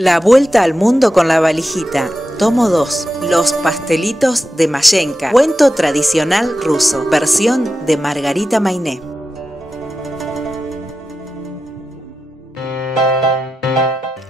La vuelta al mundo con la valijita. Tomo 2. Los pastelitos de Mayenka. Cuento tradicional ruso. Versión de Margarita Mainé.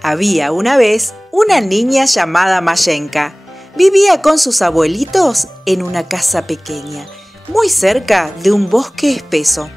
Había una vez una niña llamada Mayenka. Vivía con sus abuelitos en una casa pequeña, muy cerca de un bosque espeso.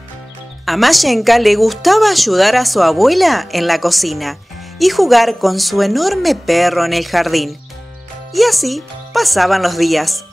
A Mayenka le gustaba ayudar a su abuela en la cocina y jugar con su enorme perro en el jardín. Y así pasaban los días.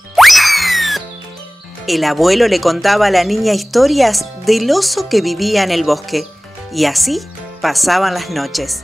El abuelo le contaba a la niña historias del oso que vivía en el bosque, y así pasaban las noches.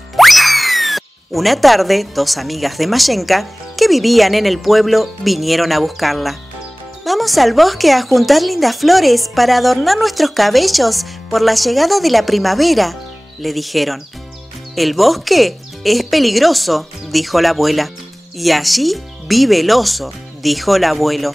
Una tarde, dos amigas de Mayenka que vivían en el pueblo vinieron a buscarla. Vamos al bosque a juntar lindas flores para adornar nuestros cabellos por la llegada de la primavera, le dijeron. El bosque es peligroso, dijo la abuela. Y allí vive el oso, dijo el abuelo.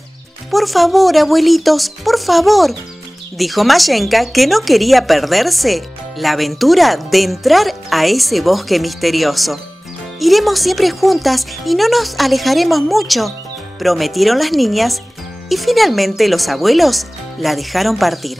Por favor, abuelitos, por favor, dijo Mayenka que no quería perderse la aventura de entrar a ese bosque misterioso. Iremos siempre juntas y no nos alejaremos mucho, prometieron las niñas y finalmente los abuelos la dejaron partir.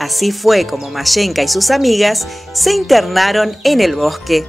Así fue como Mayenka y sus amigas se internaron en el bosque.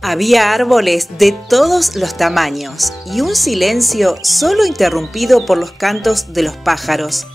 Había árboles de todos los tamaños y un silencio solo interrumpido por los cantos de los pájaros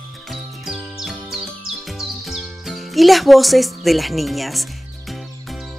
y las voces de las niñas,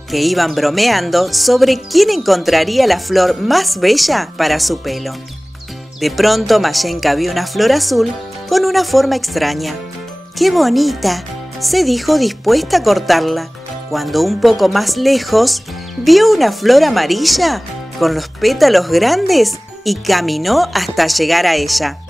que iban bromeando sobre quién encontraría la flor más bella para su pelo. De pronto Mayenka vio una flor azul con una forma extraña. ¡Qué bonita! se dijo dispuesta a cortarla, cuando un poco más lejos vio una flor amarilla con los pétalos grandes y caminó hasta llegar a ella.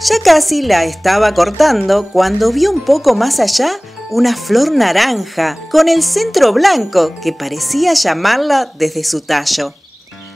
Ya casi la estaba cortando cuando vio un poco más allá una flor naranja con el centro blanco que parecía llamarla desde su tallo.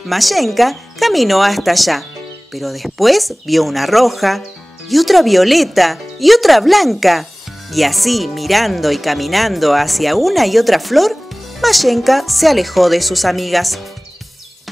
Mayenka caminó hasta allá, pero después vio una roja y otra violeta y otra blanca. Y así, mirando y caminando hacia una y otra flor, Mayenka se alejó de sus amigas.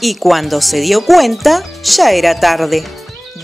Y cuando se dio cuenta, ya era tarde.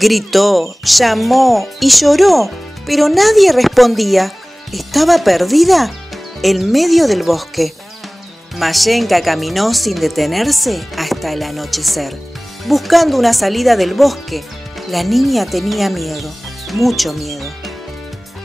Gritó, llamó y lloró, pero nadie respondía. Estaba perdida en medio del bosque. Mayenka caminó sin detenerse hasta el anochecer, buscando una salida del bosque. La niña tenía miedo, mucho miedo.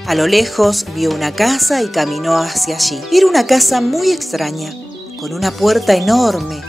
A lo lejos vio una casa y caminó hacia allí. Era una casa muy extraña con una puerta enorme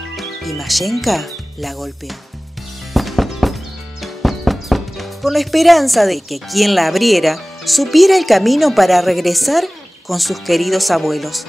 y Mayenka la golpeó. Con la esperanza de que quien la abriera supiera el camino para regresar con sus queridos abuelos.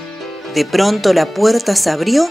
De pronto la puerta se abrió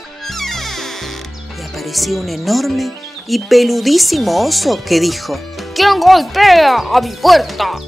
y apareció un enorme y peludísimo oso que dijo, ¿Quién golpea a mi puerta?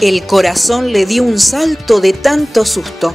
El corazón le dio un salto de tanto susto.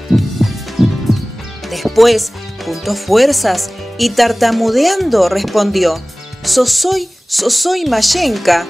Después juntó fuerzas y tartamudeando respondió, Soy, soy Mayenka,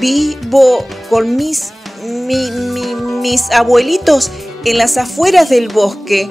vivo con mis, mis abuelitos en las afueras del bosque,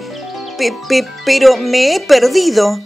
pero me he perdido.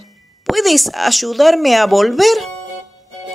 ¿Puedes ayudarme a volver?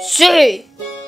Sí,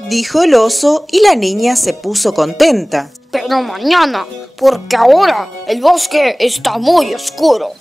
dijo el oso y la niña se puso contenta. Pero mañana, porque ahora el bosque está muy oscuro.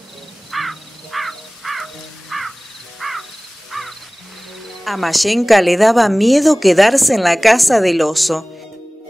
A Mayenka le daba miedo quedarse en la casa del oso,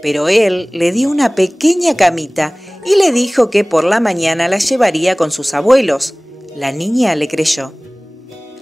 pero él le dio una pequeña camita y le dijo que por la mañana la llevaría con sus abuelos. La niña le creyó.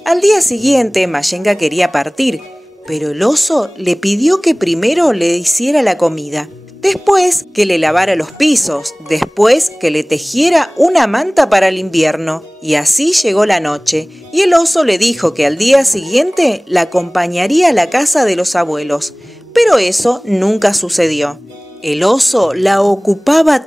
Al día siguiente Mayenka quería partir, pero el oso le pidió que primero le hiciera la comida después que le lavara los pisos, después que le tejiera una manta para el invierno. Y así llegó la noche, y el oso le dijo que al día siguiente la acompañaría a la casa de los abuelos, pero eso nunca sucedió. El oso la ocupaba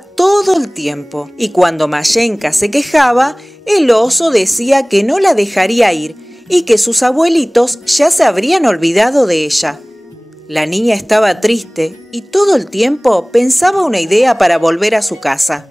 todo el tiempo, y cuando Mayenka se quejaba, el oso decía que no la dejaría ir y que sus abuelitos ya se habrían olvidado de ella. La niña estaba triste y todo el tiempo pensaba una idea para volver a su casa.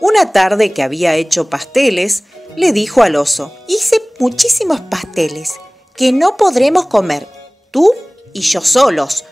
Una tarde que había hecho pasteles, le dijo al oso, hice muchísimos pasteles que no podremos comer, tú y yo solos.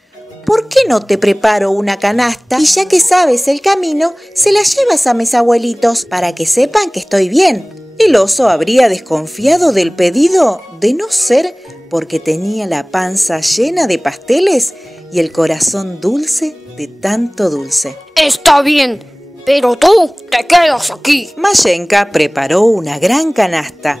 ¿Por qué no te preparo una canasta y ya que sabes el camino, se la llevas a mis abuelitos para que sepan que estoy bien? El oso habría desconfiado del pedido de no ser porque tenía la panza llena de pasteles y el corazón dulce de tanto dulce. Está bien, pero tú te quedas aquí. Mayenka preparó una gran canasta,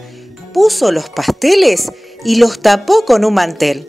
puso los pasteles y los tapó con un mantel.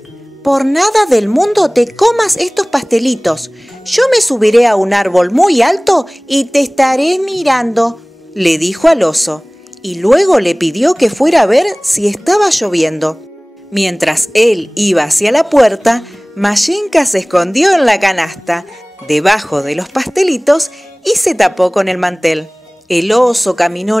Por nada del mundo te comas estos pastelitos. Yo me subiré a un árbol muy alto y te estaré mirando, le dijo al oso, y luego le pidió que fuera a ver si estaba lloviendo. Mientras él iba hacia la puerta, Mayenka se escondió en la canasta, debajo de los pastelitos, y se tapó con el mantel. El oso caminó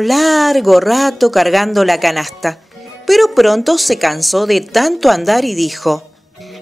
largo rato cargando la canasta, pero pronto se cansó de tanto andar y dijo,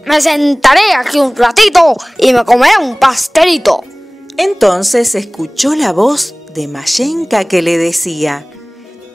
me sentaré aquí un ratito y me comeré un pastelito. Entonces escuchó la voz de Mayenka que le decía,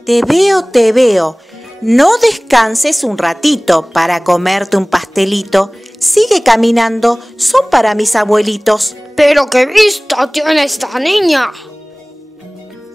Te veo, te veo, no descanses un ratito para comerte un pastelito, sigue caminando, son para mis abuelitos. Pero qué vista tiene esta niña,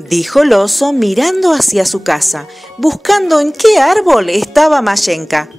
dijo el oso mirando hacia su casa, buscando en qué árbol estaba Mayenka.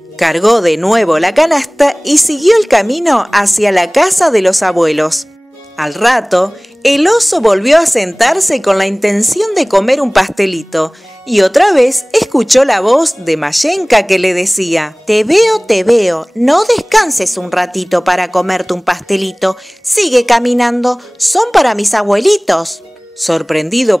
Cargó de nuevo la canasta y siguió el camino hacia la casa de los abuelos. Al rato, el oso volvió a sentarse con la intención de comer un pastelito y otra vez escuchó la voz de Mayenka que le decía, Te veo, te veo, no descanses un ratito para comerte un pastelito, sigue caminando, son para mis abuelitos. Sorprendido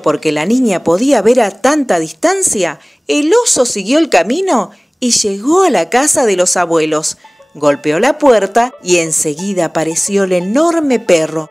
porque la niña podía ver a tanta distancia, el oso siguió el camino y llegó a la casa de los abuelos. Golpeó la puerta y enseguida apareció el enorme perro.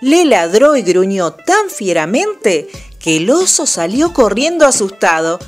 Le ladró y gruñó tan fieramente que el oso salió corriendo asustado,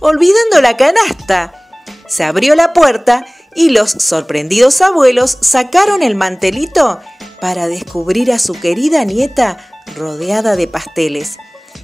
olvidando la canasta. Se abrió la puerta y los sorprendidos abuelos sacaron el mantelito para descubrir a su querida nieta rodeada de pasteles.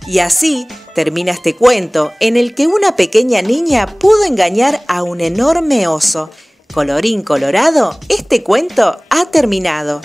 Y así termina este cuento en el que una pequeña niña pudo engañar a un enorme oso. Colorín colorado, este cuento ha terminado.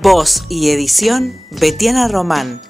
Voz y edición, Betiana Román.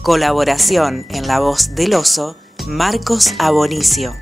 Colaboración en la voz del oso, Marcos Abonicio.